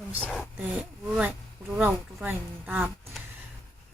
잠시, 네, 오로라, 오로라, 오로라입니다.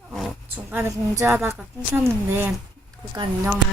어, 중간에 공지하다가 끊겼는데, 구간 인형을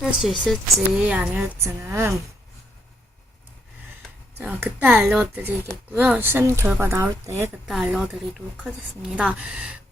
할 수 있을지 아닐지는, 제가 그때 알려드리겠고요. 시험 결과 나올 때 그때 알려드리도록 하겠습니다.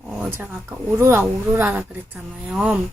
어, 제가 아까 오로라, 오로라라 그랬잖아요.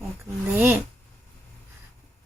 어, 근데,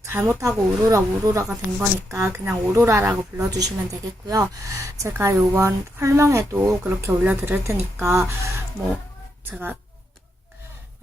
잘못하고 오로라 오로라가 된 거니까 그냥 오로라라고 불러주시면 되겠고요. 제가 요번 설명에도 그렇게 올려드릴 테니까 뭐 제가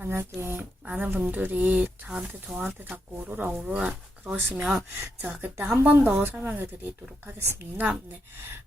만약에 많은 분들이 저한테 저한테 자꾸 오로라 오로라 그러시면 제가 그때 한 번 더 설명해 드리도록 하겠습니다. 네.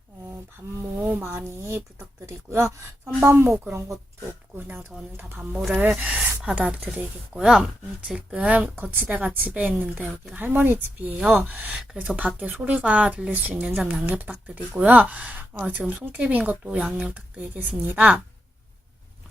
어, 반모 많이 부탁드리고요. 선반모 그런 것도 없고 그냥 저는 다 반모를 받아드리겠고요. 음, 지금 거치대가 집에 있는데 여기가 할머니 집이에요. 그래서 밖에 소리가 들릴 수 있는 점 양해 부탁드리고요. 어, 지금 손캡인 것도 양해 부탁드리겠습니다.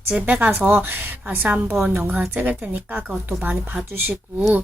집에 가서 다시 한번 영상 찍을 테니까 그것도 많이 봐주시고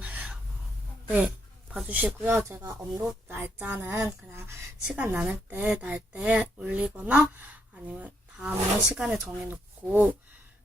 네 봐주시고요. 제가 업로드 날짜는 그냥 시간 나는 때 날 때 올리거나 아니면 다음에 시간을 정해놓고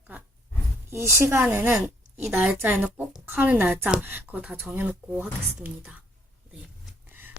그러니까 이 시간에는 이 날짜에는 꼭 하는 날짜 그거 다 정해놓고 하겠습니다. 네.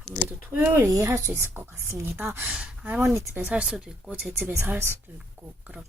아무래도 토요일이 할 수 있을 것 같습니다. 할머니 집에서 할 수도 있고 제 집에서 할 수도 있고 그런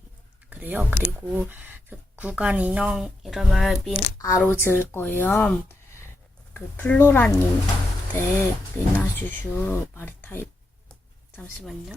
그래요. 그리고 저 구간 인형 이름을 민아로 지을 거예요. 그 플로라님 때 미나슈슈 마리타입 잠시만요.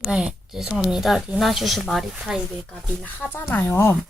네, 죄송합니다. 리나슈슈 마리타입이가 민하잖아요.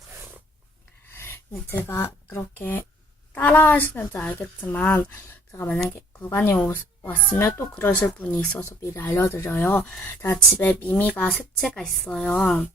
제가 그렇게 따라 하시는지 알겠지만, 제가 만약에 구간이 오- 왔으면 또 그러실 분이 있어서 미리 알려드려요. 제가 집에 미미가 셋째가 있어요.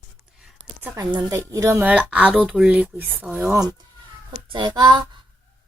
셋째가 있는데 이름을 아로 돌리고 있어요. 첫째가,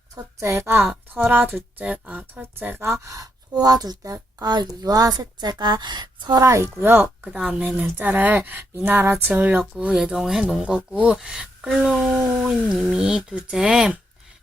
첫째가 설아, 둘째가, 첫째가 소아, 둘째가 유아, 셋째가 설아이고요. 그 다음에 넷째를 미나라 지으려고 예정해 놓은 거고, 클로이님이 둘째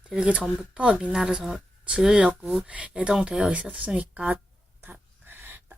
들기 전부터 미나를 저- 지으려고 예정되어 있었으니까 다-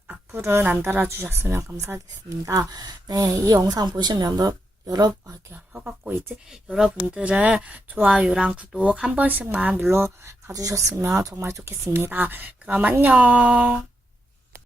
악플은 안 달아주셨으면 감사하겠습니다. 네, 이 영상 보시면 뭐- 여러 아, 이렇게 혀갖고 있지 여러분들은 좋아요랑 구독 한 번씩만 눌러 가주셨으면 정말 좋겠습니다. 그럼 안녕.